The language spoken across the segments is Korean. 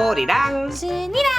소리랑 순이랑.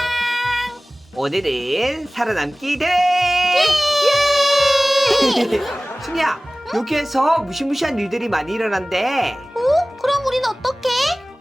오늘은 살아남기 대! 예! 순이야 여기에서 무시무시한 일들이 많이 일어난대. 어? 그럼 우린 어떡해?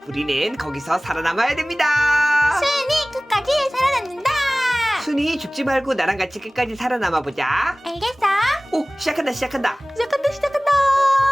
우리는 거기서 살아남아야 됩니다. 순이 끝까지 살아남는다. 순이 죽지 말고 나랑 같이 끝까지 살아남아 보자. 알겠어. 오 시작한다 시작한다. 시작한다 시작한다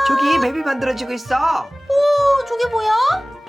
저기 맵이 만들어지고 있어. 오 저게 뭐야?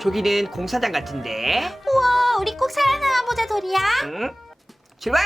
저기는 공사장 같은데. 우와 우리 꼭 살아남아 보자 도리야. 응? 출발!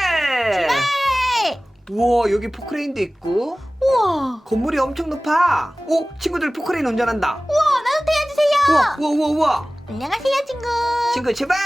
네. 우와 여기 포크레인도 있고. 우와. 건물이 엄청 높아. 오 친구들 포크레인 운전한다. 우와 나도 태워주세요. 우와 우와 우와 우와. 안녕하세요 친구. 친구 출발!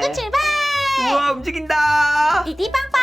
친구 출발! 우와 움직인다. 디디 빵빵!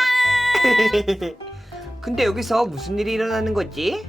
근데 여기서 무슨 일이 일어나는 거지?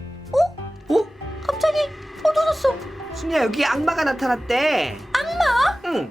순이야 여기 악마가 나타났대 악마? 응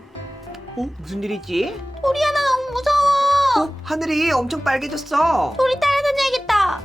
어? 무슨 일이지? 도리야 나 너무 무서워 어? 하늘이 엄청 빨개졌어 도리 따라다녀야겠다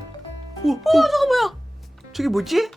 오, 어 저거 뭐야 저기 뭐지?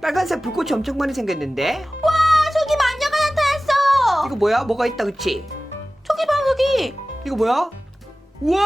빨간색 불꽃이 엄청 많이 생겼는데? 와 저기 마녀가 나타났어 이거 뭐야? 뭐가 있다 그치? 저기 봐 저기 이거 뭐야? 우와!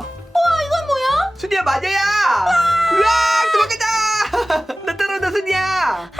와 이건 뭐야? 순이야 마녀야! 우와! 도망가자! 나 따라온다 순이야!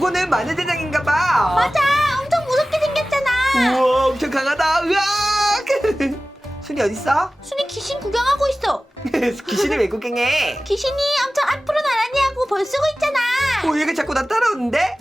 저거는 마녀 대장인가 봐. 맞아. 엄청 무섭게 생겼잖아. 우와 엄청 강하다. 으악 순이 어딨어? 순이 귀신 구경하고 있어. 귀신을 왜 구경해? 귀신이 엄청 앞으로 나란히 하고 벌 쓰고 있잖아. 오 얘가 자꾸 나 따라오는데?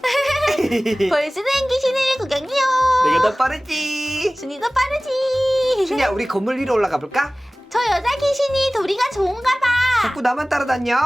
벌 쓰는 귀신을 구경해요. 내가 더 빠르지. 순이도 빠르지. 순이야 우리 건물 위로 올라가 볼까? 저 여자 귀신이 도리가 좋은가 봐. 자꾸 나만 따라다녀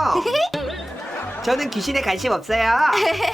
저는 귀신에 관심 없어요.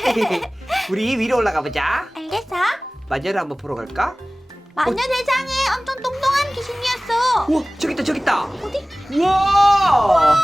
우리 위로 올라가 보자. 알겠어. 마녀를 한번 보러 갈까? 마녀 대장은 엄청 똑똑한 귀신이었어. 우와 저기 있다 저기 있다. 어디? 우와!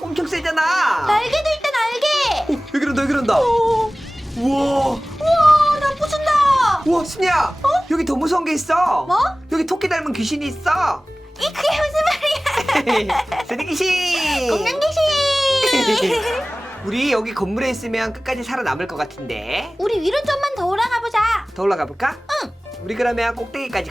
엄청 세잖아. 날개도 있다 날개. 오, 여기 이런다 여기 이런다? 오. 우와! 우와 나 부순다. 우와 순이야! 여기 더 무서운 게 있어. 뭐? 여기 토끼 닮은 귀신이 있어. 이 그게 무슨 말이야? 쓰리 귀신! 공룡 귀신 우리 여기 건물에 있으면 끝까지 살아남을 것 같은데. 우리 위로 좀만 더 올라가 보자. 더 올라가 볼까? 응. 우리 그러면 꼭대기까지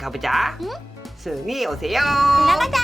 가보자. 응? 승희 오세요. 올라가자.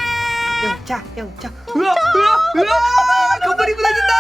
영차 영차. 우와 우와 우와 건물이 무너진다!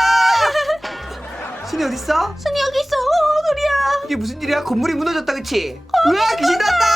순이 어딨어? 순이 여기 있어. 오 도리야. 이게 무슨 일이야? 건물이 무너졌다 그치? 우와 귀신 나왔다.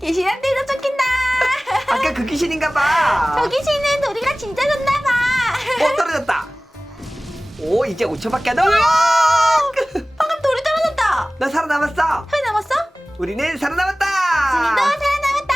귀신한테도 쫓긴다. 아까 그 귀신인가 봐. 저 귀신은 도리가 진짜 좋나 봐. 어 떨어졌다 오 이제 5초밖에 안 남았 방금 도리 떨어졌다. 나 살아남았어. 살아남았어? 우리는 살아남았다. 순이도 살아남았다.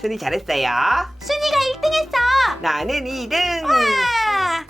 순이 잘했어요. 순이가 1등했어. 나는 2등. 와,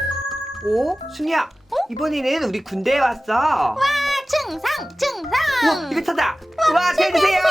오 순이야. 어? 이번에는 우리 군대에 왔어. 와 충성 충성. 우와 이거 타자 우와 태워주세요.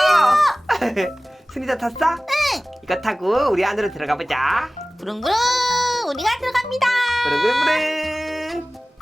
순이도 탔어? 응. 이거 타고 우리 안으로 들어가 보자. 부릉부릉 우리가 들어갑니다. 부릉부릉부릉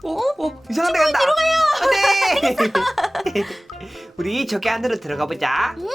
오, 오 이상한 데 간다. 뒤로 가요. 안돼 우리 저기 안으로 들어가 보자. 응?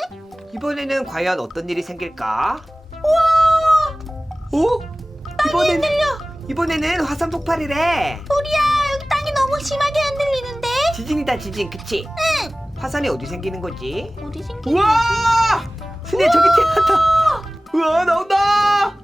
이번에는 과연 어떤 일이 생길까? 우와! 오? 이번엔, 흔들려. 이번에는 화산 폭발이래. 도리야 여기 땅이 너무 심하게 흔들리는데? 지진이다 지진. 그치? 응. 화산이 어디 생기는 거지? 어디 생긴 거지? 우와! 순이야 저기 튀어나왔다. 우와 나온다!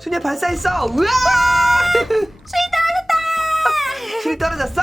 순이야 발사했어. 우와! 수이 순이 떨어졌어?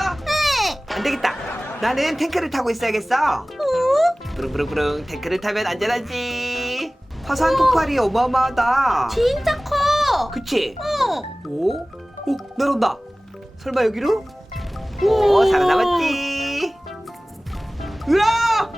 응안 되겠다. 나는 탱크를 타고 있어야겠어. 오? 부릉부릉부릉 탱크를 타면 안전하지. 화산 폭발이 어마어마하다. 진짜 커. 그치? 어. 오? 오 날아온다. 설마 여기로? 오. 살아남았지. 으아!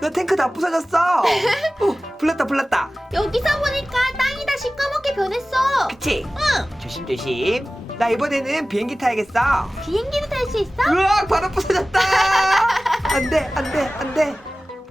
나 탱크 다 부서졌어. 오 불났다 불났다. 여기서 보니까 땅이 다 시꺼멓게 변했어. 그치? 응. 조심조심 나 이번에는 비행기 타야겠어. 비행기도 탈 수 있어? 으악 바로 부서졌다. 안돼 안돼 안돼.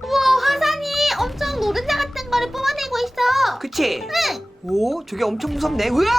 우와 화산이 엄청 노른자 같은 거를 뿜어내고 있어. 그치? 응. 오 저게 엄청 무섭네. 으악!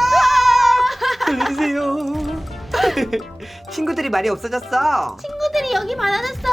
살려주세요. 친구들이 많이 없어졌어. 친구들이 여기 많아졌어.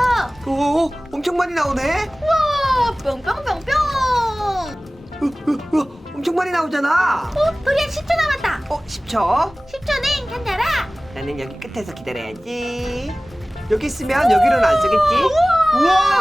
오 엄청 많이 나오네. 우와 뿅뿅뿅뿅. 으, 으, 으, 엄청 많이 나오잖아. 어? 도리야 10초 남았다. 어 10초? 10초는 견뎌라 나는 여기 끝에서 기다려야지 여기 있으면 여기로는 안 쓰겠지 우와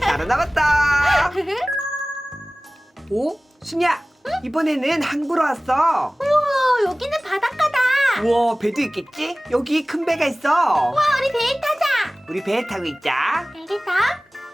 살아남았다. 오, 순이야. 이번에는 항구로 왔어. 우와 여기는 바닷가다. 우와, 배도 있겠지? 여기 큰 배가 있어. 와 우리 배에 타자. 우리 배에 타고 있자. 알겠어?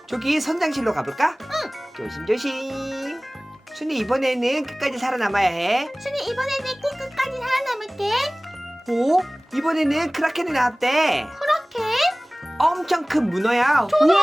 저기 선장실로 가볼까? 응. 조심조심. 순이 이번에는 끝까지 살아남아야 해. 순이 이번에는 꼭 끝까지 살아남을게. 오, 이번에는 크라켄이 나왔대. 그렇게? 엄청 큰 문어야. 우와!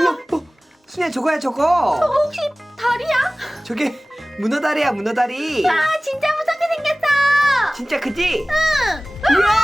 우와! 어, 순이야 저거야 저거. 저거 혹시 다리야? 저게 문어다리야 문어다리. 와 진짜 무섭게 생겼어. 진짜 크지? 응. 우와!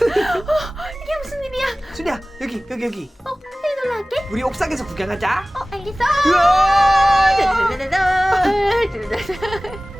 이게 무슨 일이야? 순이야 여기 여기 여기. 어, 내 놀라게? 우리 옥상에서 구경하자. 어, 알겠어. 우와! 와,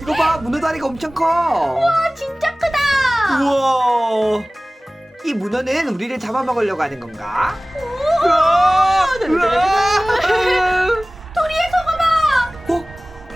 이거 봐 문어 다리가 엄청 커. 진짜 크다. 우와. 이 문어는 우리를 잡아먹으려고 하는 건가? 오, 우와! 우와! 도리에 저거 봐. 어?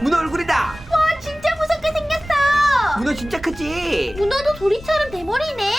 문어 얼굴이다. 와, 진짜 무섭게 생겼어. 문어 진짜 크지? 문어도 도리처럼 대머리네.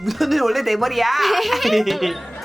문어는 원래 내 머리야.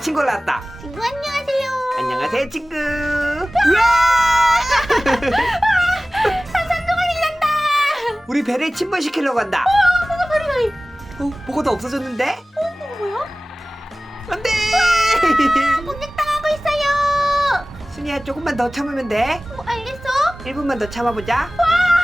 친구 올라왔다. 친구 안녕하세요. 안녕하세요 친구. 산산조각이 난다. 우리 배를 침몰시키려고 한다. 어, 뭐가 바리. 어, 뭐가 없어졌는데? 어, 뭐야? 안돼. 공격당하고 있어요. 순이야 조금만 더 참으면 돼. 어, 알겠어. 1분만 더 참아보자.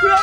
우와,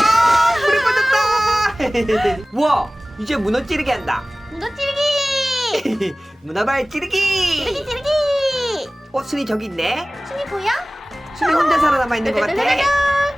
물에 빠졌다. 와, 이제 문어 찌르기 한다. 찌르기. 문어발 찌르기. 찌르기 찌르기. 어, 순이 저기 있네. 순이 보여? 순이 혼자 살아남아 있는 것 같아. 따다다다다.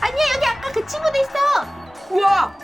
아니야 여기 아까 그 친구도 있어. 우와,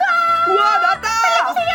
우와 나왔다. 살려주세요.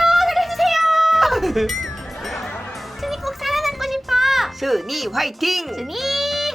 살려주세요. 순이 꼭 살아남고 싶어. 순이 화이팅. 순이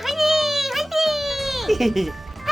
화이팅 화이팅. 8,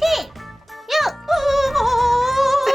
7, 6, 5,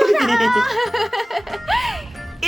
1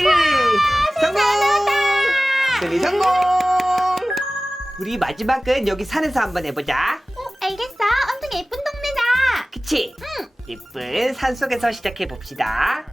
성공. 순이 성공. 우리 마지막 은 여기 산에서 한번 해보자. 어, 알겠어. 엄청 예쁜 동네다. 그치? 응. 이쁜 산 속에서 시작해 봅시다.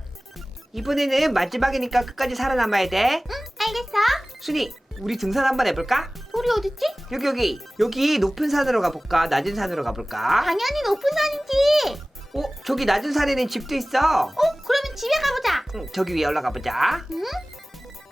이번에는 마지막이니까 끝까지 살아남아야 돼. 응, 알겠어. 순이, 우리 등산 한번 해볼까? 우리 어딨지? 여기 여기 여기 높은 산으로 가볼까? 낮은 산으로 가볼까? 당연히 높은 산이지. 어 저기 낮은 산에는 집도 있어. 어, 그러면 집에 가보자. 응, 저기 위에 올라가 보자. 응?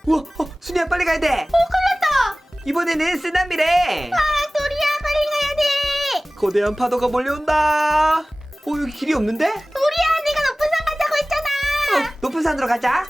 우와, 어, 순이야 빨리 가야 돼. 어, 큰일 났다. 이번에는 쓰나미래. 아, 도리야, 빨리 가야 돼. 거대한 파도가 몰려온다. 어 여기 길이 없는데? 도리야, 내가 높은 산 가자고 했잖아. 어, 높은 산으로 가자.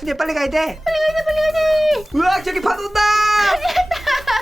순이야 빨리 가야 돼. 빨리 가야 돼, 빨리 가야 돼. 우와 저기 파도 온다.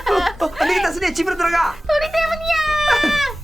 어, 어, 안 되겠다 순이야 집으로 들어가. 도리 때문이야.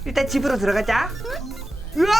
일단 집으로 들어가자. 우와!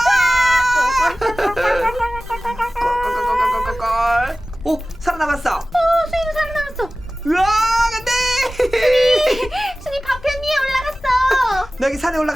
오 살아남았어.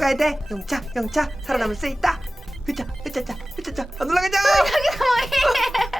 가야 돼. 영차 영차 살아남을 수 있다. 흐차 흐차차 흐차차 안 올라가자. 여기서 뭐해?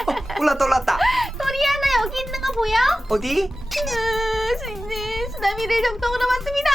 어, 올랐다 올랐다. 도리야, 나 여기 있는 거 보여? 어디? 으, 수인님, 쓰나미를 정통으로 맞습니다.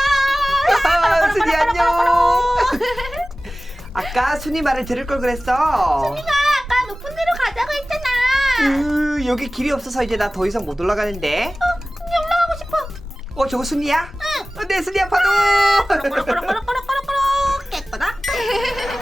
아, 순이 안녕. 아까 순이 말을 들을 걸 그랬어. 순이가 아까 높은 데로 가자고 했잖아. 으, 여기 길이 없어서 이제 나 더 이상 못 올라가는데. 어, 순이 올라가고 싶어. 어 저거 순이야? 응. 어, 내 순이야 파도. 꼬락꼬락꼬락꼬락꼬락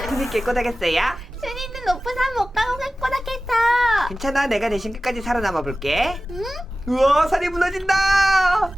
순이 깨끗하겠어요? 순이는 높은 산 못 가고 깨꼬닥했어. 괜찮아 내가 대신 끝까지 살아남아 볼게. 응? 우와 산이 무너진다.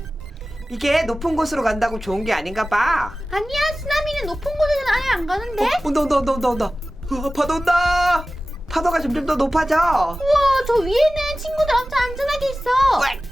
이게 높은 곳으로 간다고 좋은 게 아닌가 봐. 아니야, 쓰나미는 높은 곳에는 아예 안 가는데. 어, 온다 온다 온다 온다 온다. 우와, 파도 온다. 파도가 점점 더 높아져. 우와, 저 위에는 친구들 엄청 안전하게 있어.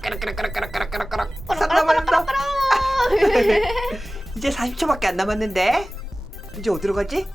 까락까락까락까락까락까락. 살아남았다. 이제 40초밖에 안 남았는데. 이제 어디로 가지?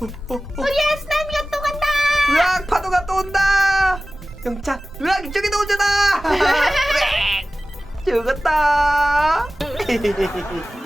어, 어, 어. 우리야, 쓰나미가 또 간다. 으악 파도가 또 온다. 영차. 으악 이쪽에도 오잖아. 죽었다.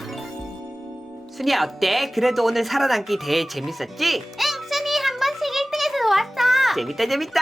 순이야 어때? 그래도 오늘 살아남기 대회 재밌었지? 응, 순이 한 번씩 1등해서 좋았어. 재밌다 재밌다.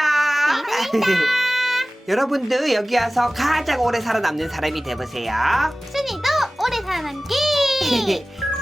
여러분도 여기 와서 가장 오래 살아남는 사람이 돼보세요. 순이도 오래 살아남기.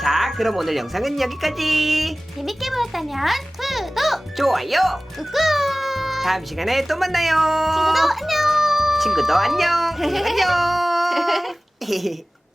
자 그럼 오늘 영상은 여기까지. 재밌게 보셨다면 구독, 좋아요. 꾹꾹. 다음 시간에 또 만나요. 친구도 안녕. 친구도 안녕. 안녕.